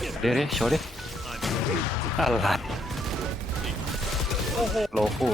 เดี๋ยวดิโชว์ดิอะไรโลคู่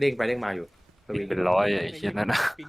เด้งไปเด้งมาอยู่สวิงเป็นร้อยไอ้เหี้ยนั่นนะปิง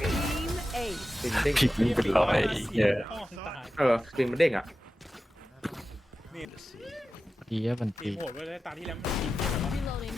Team A. ปิงเด้งผิดนี่เป็นร้อยไอ้เหี้ยอ้อตายเออปิงมันเด้งอะดีอะมันทีตีมโหดไว้เลยตาที่แล้วมันยิงแบบว่า Reloading.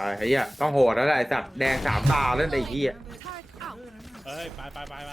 อ่าไอ้เหี้ยต้องโหดแล้วแหละไอ้สัตว์แดงสามตาแล้วไอ้เหี้ย Turret out. เอ้ยไปไปไปไป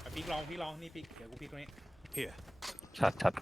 ไปปิกลองพี่ลองนี่ปิกเดี๋ยวกูปิกตรงนี้ชัดชัด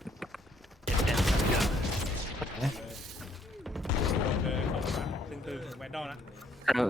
เออเข้ามาตึงตึงแวนดอลนะ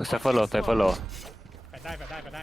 เซฟเฟอร์โลเซฟเฟอร์โลแปดได้แปดได้แปดได้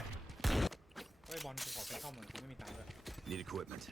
เฮ้ยบอลกูขอไปเข้าเมืองกูไม่มีตังค์เลย Need equipment.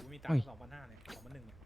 กูมีตังค์สองพันห้าเนี่ยสองพันหนึ่งเนี่ย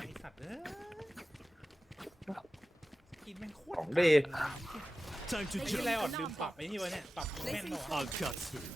ไอ้สัตว์เอ้ยกินแม่งโคตรของดี Time to ไอ้ที่ไรออดลืมปรับไอ้นี่วะเนี่ย ปรับแม่นหน่อย I'll cut through.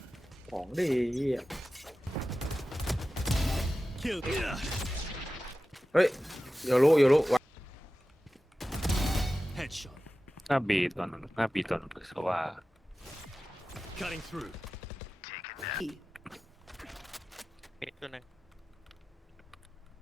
ของดีเหี้ย Kill. เฮ้ยโยรุโยรุวะ Headshot. หน้าบีตัวหนึงหน้าบีตัวหนึงสว่า Cutting through. ปิดตัวหนึ่ง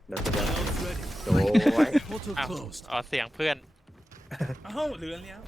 เดี๋ยวจะเดิน Valve's ready. โดไว้ Portal อ้าว closed. อ๋อเสียงเพื่อน เอ้าเหลืออันเนี้ย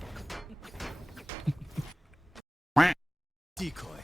Decoy.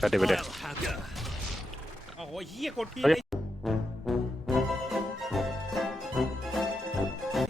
ก็เดี๋ยวไปเดี๋ยว I'll have ya. โอ้โหเฮียกดพี่เฮ้ย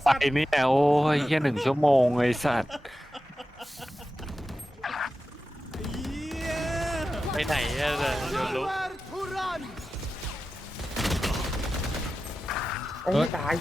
ไปไอ้เนี่ยโอ้ยแค่หนึ่งชั่วโมงไอ้สัตว์เฮียไปไหนอะเลยเดี๋ยวรู้โอ้ยตาย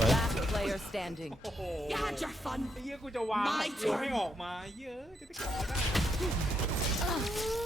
Last player standing. โอ้โห You had your fun. ไอ้เฮียกูจะวาง My กูให้ออกมาเหี้ยอะจะได้กลับมาได้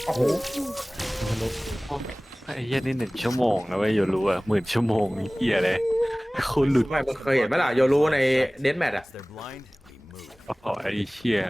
โอ้โหไอ้เหี้ยนี่หนึ่งชั่วโมงนะเว้ยโยรู้อะหมื่นชั่วโมงนี่เหี้ยเลยคุณหลุดไม่มึงเคยเห็นไหมล่ะโยรุในเดนแมทอะ As they're blind, we move. อ๋อไอ้เชี่ย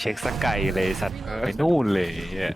เช็คสกายเลยสัตว์ไปนู่นเลยเหี้ย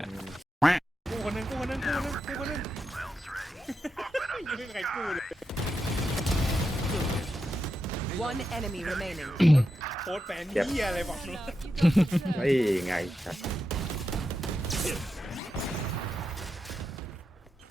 กูคนหนึงกูคนหนึงกูคนหนึงกูคนหนึงยังไม่มีใครกูเลย One enemy remaining. โค้ดแฟนเฮียอะไรบอกนู้นไอ้ไงสัตว์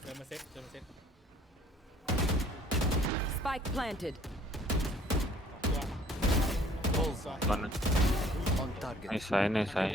เดินมาเซ็ตเดินมาเซ็ต Spike planted. ตัว Bullseye. ตอนนั้น On target. ในไซส์ในไซส์ อ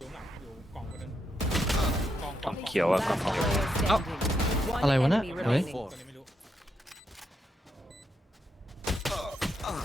ยู่หลังอยู่กล่องคนหนึงกล่องกกล่ล่อองงเขียวอะกล่องทอง Player standing. One อะไรวะนะ enemy เฮ้ย remaining. ตัวนี้ไม่รู้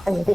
โอ้โห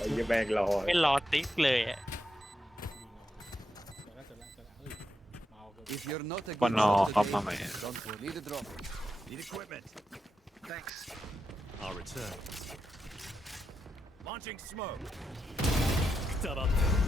ไอ้เหี้ยแบงรอไม่รอติ๊กเลยอะเสร็จแล้วเสร็จแล้วเสร็จแล้วเฮ้ยเมาเกิน If you're not a บอล good นอ shot เข้า today, มาใหม่ don't worry the drop. Need equipment. Thanks. I'll return. Launching smoke. Double. Double.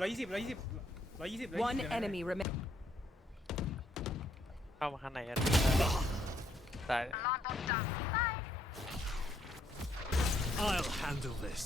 ร้อยยี่สิบร้อยยี่สิบร้อยยี่สิบร้อยยี่สิบ One enemy remaining. เข้ามาข้างในกันตาย I'll handle this.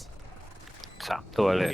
สามตัวเลย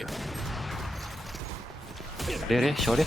เดี๋ยวดิโชว์ดิ I'm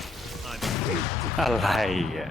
อะไรอะ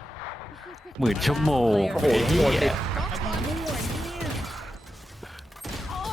หมื่นชั่วโมงโอ้โหไอ้โหเหี้ดติยด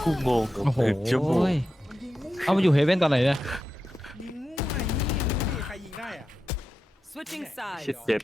กูงงกับโอ้โหหมื่นชั่วโมงเอามาอยู่เฮเว่นตอนไหนเนี่ย ยิงมั่วยิงไม่มีใครยิงได้อะ Switching ชิด sides. เจ็ด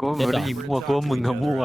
กูไม่ได้ยิงมั่วกูว่ามึงกับมั่ว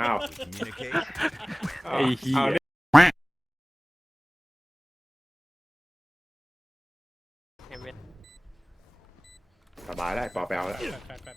อ้าว communicate. ไอ้เหี้ยเอาดิเฮเว่นสบายแล้วปอไปเอาแล้วแปดแปดแปด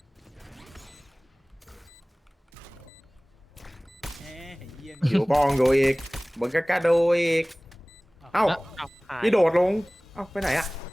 แหมเยี่ยนอยู่กองโดยอีกมึงก็กล้าโดยอีกเอ้า เอาหายนี่โดดลง เอ้าไปไหนอะไ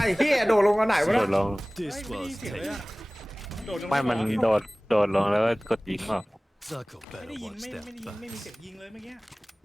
อ้เหี้ยโดดลงกันไหนวะโดเนี่ยดลงเฮ้ย This ไม่ได้ยิน was เสียงเลย taken. อะโดดลงไม่มันโดดโดดลงแล้วก็กดยิงเปล่า Circle ไม่ better ได้ยิน one ไม่ step ไม่ได้ยิน back. ไม่มีเสียงยิงเลยเมื่อกี้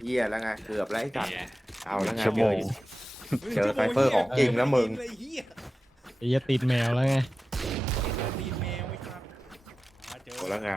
เหี้ยแล้วไงเกือบแล้วไอ้สัตว์เอาแล้วไง ชั่วโมง เจอไซเฟอร์ของจริงแล้วมึง เลยเหี้ยไอ้เหี้ยตีนแมวแล้วไงตีนแมวไอ้ครับอ่าเจอเอาแล้วไง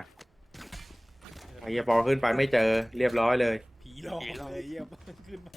ไอ้เหี้ยปอขึ้นไปไม่เจอเรียบร้อยเลยผี หลอกเลยเยี่ยมขึ้นมา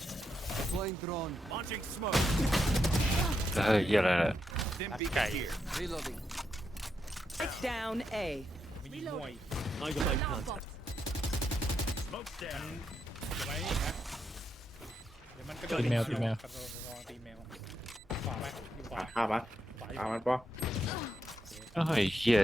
Deploying drone. Launching smoke. เฮ้ยเหี้ยอะไรเนี่ย Dim beacon here. Reloading. Spike down A. ไม่ยิงมวย Smoke's down. เดี๋ยวไว้นี่นะเดี๋ยวมันกระโดดตีแมวตีแมว กระโดดระวังตีแมวขวาไปอยู่ขวาอะข้ามมาขวาอยู่ข้ามมันปะ เฮ้ยเหี้ย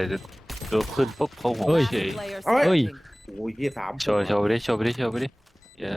โดนขึ้นปุ๊บเขาหัวเฮ้ยเฉย Player เอ้ย standing. โอ้ยยี่สามโชว์โชว์ไปดิโชว์ไปดิโชว์ไปดิ เหี้ย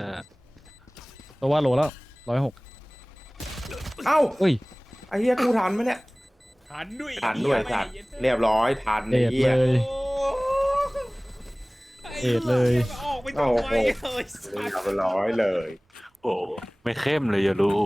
ตัวว่าโลแล้วร้อยหกเอ้าเฮ้ย ไอ้เหี้ยกูทันไหมเนี่ย ทันด้วยทันด้วยสัตว์เรียบร้อยทันเดไอ้ดเหี้เลยยโอ้เอ็ดเลย ออกไปทำไมโอ้โห เอ้ยเรียบร้อยเลย โอ้ ไม่เข้มเลยอย่ารู้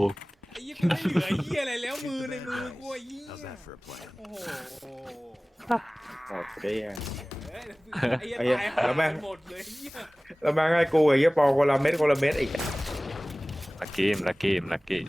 ไอ้เหี้ยไม่เหลือไอ้เหี้ยอะไรแล้วมือในมือกูไอ้เหี้ย How's that for a plan? โอ้โหหมดไปได้ยัง เอ้ยไอ้ไอ้เหี้เหี้ยยตายแล้วแม่ง หมดเลยไอ้เหี้ยแล้วแม่งให้กูไอ้เหี้ยปอคนละเม็ดคนละเม็ดอีกลักเกมลักเกมลักเกม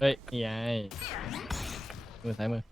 เฮ้ยนี่ไงมือซ้ายมือ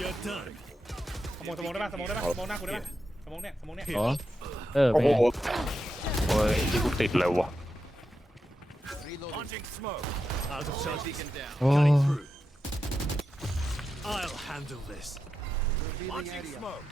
You're done. สมองสมองได้ป่ะสมองได้ป่ะสมองหน้ากูได้ป่ะสมองเนี่ยสมองเนี่ย อ๋อ เออโอ้เป็นโหไง โอ้ยที่กูติดเลยวะ Reloading. Launching smoke. Out of shot. Beacon down. โอ้ Cutting through. I'll handle this. Launching smoke.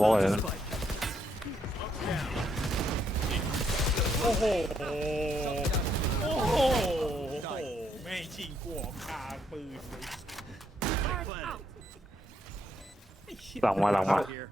บอย Spike. โอ้โห โอ้โหแม่งชิงกูออกคาปืนเลย Spike planted. หลังมาหลังมา Here.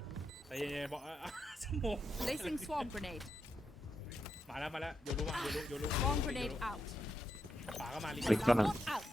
แต่เย็นๆบอกอะอะ สมอง Placing swarm grenade. มาแล้วมาแล้วโยรู้มาโยรู้โยรู้ Swarm grenade out. ขวาก็มาลิ ลิงก์ก็นั่น Out.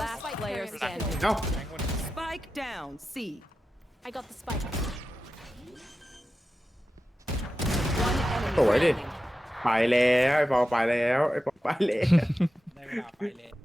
Last spike player carrier standing. เอ้า แม่งคน Spike down C. I got the spike. One enemy Ủa, ấy đi. remaining. ไปแล้วไอ้ปอไปแล้วไอ้ปอไปแล้ว ได้เวลาไปแล้ว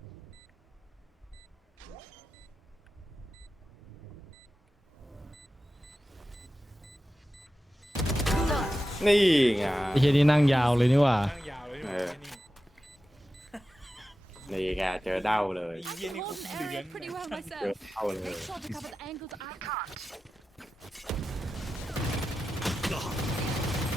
นี่ไง ไอ้เฮียนี่นั่งยาวเลยนี่หว่า นั่งยาวเลยเออ นี่นี่ไงเจอเด้าเลย ไอ้เหี้ยนี่กู Hold เดือ area น pretty well เจอ myself. เด้าเลย Make sure to cover the angles I can't.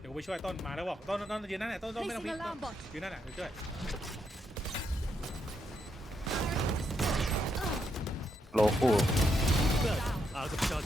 เดี๋ยวกูไปช่วยต้นมาแล้วบอกต้นต้นยืนนั่นแหละต้นต้นไม่ต้องพลิ Placing กต้น alarm bot. ยืนนั่นแหละเดี๋ยวช่วยโลคู่ Out of shot.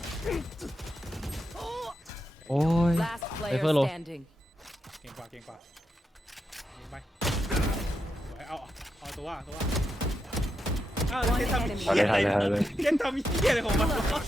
โอ้ย Last player Cypher low. standing. เก่งกว่าเก่งกว่ายิงไปเอาเอาตัวเอาตัวอ้าว One เจ๊ทำ enemy ถ่ายเลยถ่ายเลยถ่ายเลยเจ๊ทำเหี้ยอะไรของมันวะ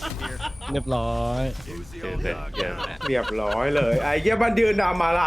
เรียบร้อย Who's the เดี๋ยว old เดี๋ยว dog? เดี๋ยวเรียบร้อยเลยไอ้เหี้ยมันยืนทำอะไร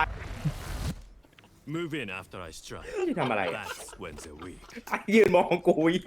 Move in after I strike. นี่ทำอะไร That's when they're weak. ไอ้ยืนมองกูอีก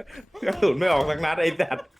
กระสุนไม่ออกสักนัดไอ้สัตว์ไม่มี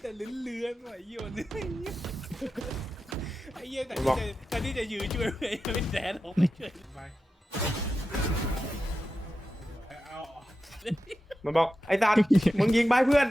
แต่เลื้อนๆว่ะไอ้เหี้ยมันไอ้เหี้ยแต่ที่จะแต่ที่จะยืนช่วยไอ้เป็นแดนออกไปเฉยไปเอามันบอกไอ้สัตว์มึงยิงไปเพื่อน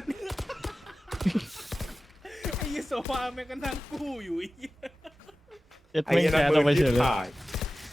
ไอ้เหี้ยโซฟาแม่งก็นั่งกู้อยู่ไอ้เหี้ยเจ็ดไอ้ไม่เหี้ยแคนั่นร์มืลงไปอเฉที่ยเลยถ่าย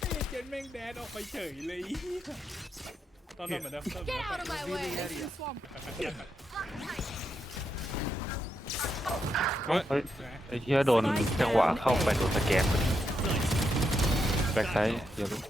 ไอ้เหี้ยเจนแม่งแดนออกไปเฉยเลยไอ้เหี้ยตอนนั้นเหมือนเดิมตอนเหมือน Get เดิม out of my way. Placing swarm. เฮ้ยไอ้เหี้ยโดนจังหวะเข้าไปโดนสแกนพอดีแบ็คไซด์เดี๋ยวรู้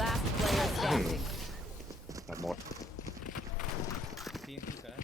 Last player standing. หมดทีมที่เสือ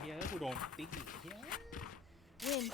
เฮียกูโดนติ๊กอีกเฮีย Win.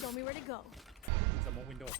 Show me where to go. สมองวินโดว์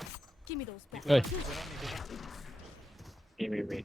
Give me those back. เฮ้ยมีมีมี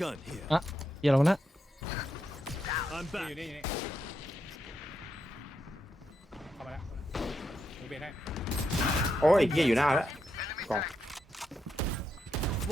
Gun here. อะเฮียเรานะ I'm อยู่ back. นี่อยู่นี่เข้ามาแล้วดูเบนให้โอ้ยไอ้เหี้ยอยู่หน้าแล้วกล่อง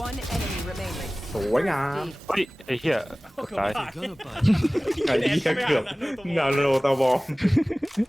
One enemy remaining. สวยงามเฮ้ยไอ้เหี้ยตาย You're gonna buy. ไอ้เหี้ยเกือบนาโนตะบอม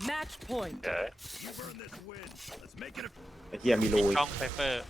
Match point. เดี๋ยว You earned this win. Let's make it a ไอ้เหี้ยมีรูอีกช่องไซเฟอร์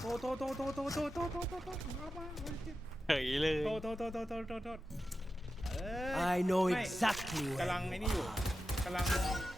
โตโตโตโตโตโตโตโตโตโตเอามาเฉยเลยโตโตโตโตโตโตโต I know ไม่ exactly กำลังไอ้นี่อยู่กำลัง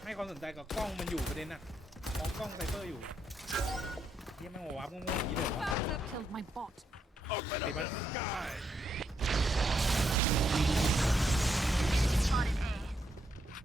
ให้ความสนใจกับกล้องมันอยู่ประเด็นน่ะของกล้องไซเบอร์อยู่ที่มันวาร์ปงงงนี้เลย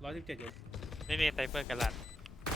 ร้อยสิบเจ็ดอยู่ไม่มีไซเบอร์กระหลัด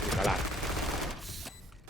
ถึงตลาด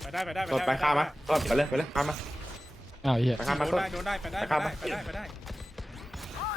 ไปได้ไปได้ไปกดได้ไปข้ามมาก็ไปเลยไปเลยข้ามมาอ้าวเฮียไปข้ามมโดนก็ ได้โดนได้ไปได้ไปได้ไปได้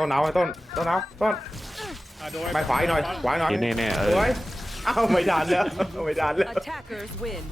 ต้นเอาไอ้ต้นต้นเอาต้นอะโดนไปขวาอีกหน่อยขวาอีกหน่อยนี่แน่ๆเอสอวยเอ้าไม่ดันแล้วไม่ดันแล้ว Attackers win.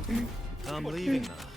I'm leaving now.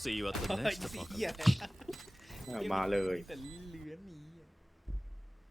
See you at the เฮ้ย next เหี้ย apocalypse. มาเลยแต่เหลือหนี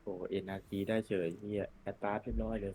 โอ้เอ็นอาร์จีได้เฉยเฮียแอตตาร์เรียบร้อยเลย